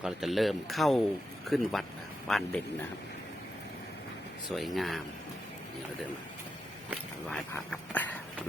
ก็จะเริ่มเข้าขึ้นวัดบ้านเด่นนะครับ สวยงามนี่เราเดินมาไหว้พระครับ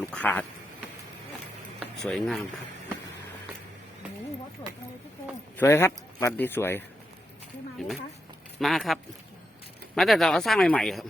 ลูกค้า สวยงามครับสวยงเลยพี่โกสวยครับวัดนี้สวยมาเห็นไหมมคะมาครับ มาแต่เราสร้างใหม่ๆครับ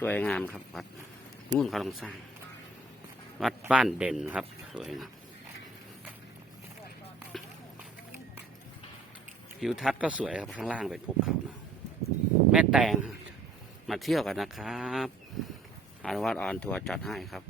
สวยงามครับวัดนู่นเขาต้องสร้าง วัดบ้านเด่นครับ สวยงาม ทิวทัศน์ก็สวยครับข้างล่างเป็นภูเขาเนาะแม่แตงมาเที่ยวกันนะครับอารวัดออนทัวร์จัดให้ครับ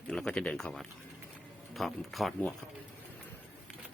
เดี๋ยวเราก็จะเดินเข้าวัดถอดถอดหมวกครับ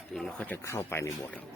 เดี๋ยวเราก็จะเข้าไปในโบสถ์ครับ